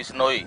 बिश्नोई,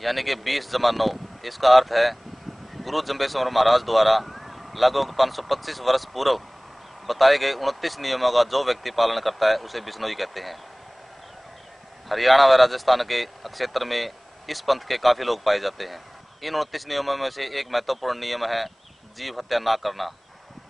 यानी कि 20 जमा नौ, इसका अर्थ है, गुरु जम्बेश्वर महाराज द्वारा लगभग 525 वर्ष पूर्व बताए गए उनतीस नियमों का जो व्यक्ति पालन करता है, उसे बिश्नोई कहते हैं। हरियाणा व राजस्थान के क्षेत्र में इस पंथ के काफ़ी लोग पाए जाते हैं। इन उनतीस नियमों में से एक महत्वपूर्ण नियम है, जीव हत्या ना करना।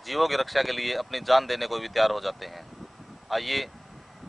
जीवों की रक्षा के लिए अपनी जान देने को भी तैयार हो जाते हैं। आइए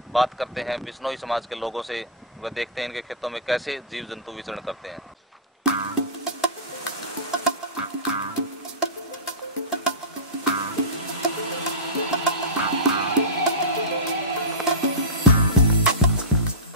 बात करते हैं बिश्नोई समाज के लोगों से व देखते हैं इनके खेतों में कैसे जीव जंतु विचरण करते हैं।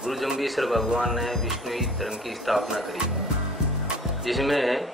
गुरु जम्बेश्वर भगवान ने विष्णु धर्म की स्थापना करी। जिसमें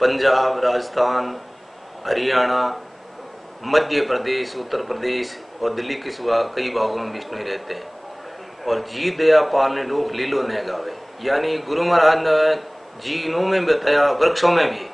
पंजाब, राजस्थान, हरियाणा, मध्य प्रदेश, उत्तर प्रदेश और दिल्ली के सिवा कई भागों में विष्णु रहते हैं। और जी दया पालने लोग लीलो न गावे। यानी गुरु महाराज ने जीनों में बताया वृक्षों में भी,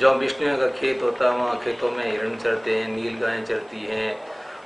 जो विष्णु का खेत होता है, वहाँ खेतों में हिरण चढ़ते हैं, नील गायें चढ़ती हैं,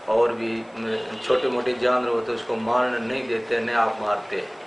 और भी छोटे मोटे जानवर होते उसको मारने नहीं देते, न आप मारते। हैं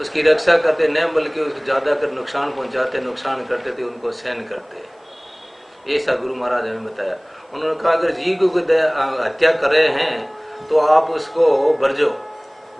उसकी रक्षा करते, न बल्कि उसको ज़्यादा कर नुकसान पहुंचाते, नुकसान करते थे, उनको सहन करते। ऐसा गुरु महाराज हमें बताया। उन्होंने कहा, अगर जी को हत्या कर रहे हैं तो आप उसको वर्जो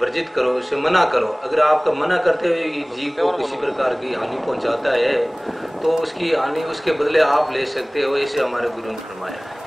वर्जित करो उसे मना करो। अगर आपका मना करते हुए जीव को किसी प्रकार की हानि पहुंचाता है तो उसकी हानि उसके बदले आप ले सकते हो ऐसे हमारे गुरु ने फरमाया। है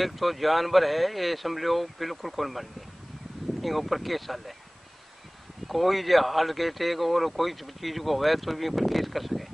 एक तो जानवर है ये समझो बिल्कुल कौन मर गए इनके ऊपर केस चल है कोई जो हाल के थे और कोई चीज़ को है तो भी ऊपर केस कर सके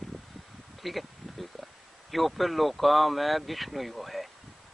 ठीक है ठीक है जो फिर लोग काम है विष्णु ही वो है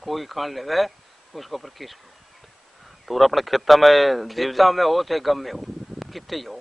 कोई कान ले उसके ऊपर केस करो तो अपने खेता में जीव खेता में हो चाहे गम में हो कितने ही हो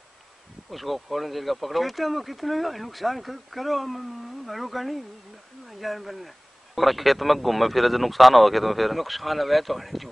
उसको फ़ौरन जगह पकड़ो खेतों में कितना नुकसान करो हम रुका नहीं जानवर ने अपने खेत में घूमे फिरे जो नुकसान होगा खेत में फिर। नुकसान है तो है जो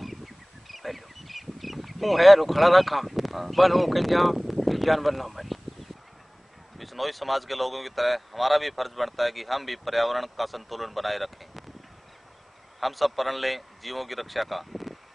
पहले वो है रुखड़ा रखा हाँ। बन हूँ के जहाँ जानवर ना मरे। बिश्नोई समाज के लोगों की तरह हमारा भी फ़र्ज़ बनता है कि हम भी पर्यावरण का संतुलन बनाए रखें। हम सब प्रण लें जीवों की रक्षा का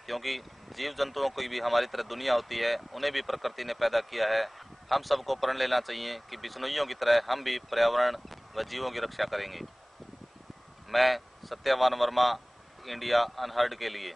क्योंकि जीव जंतुओं की भी हमारी तरह दुनिया होती है उन्हें भी प्रकृति ने पैदा किया है। हम सबको प्रण लेना चाहिए कि बिश्नोइयों की तरह हम भी पर्यावरण व जीवों की रक्षा करेंगे। मैं सत्यवान वर्मा इंडिया अनहर्ड के लिए।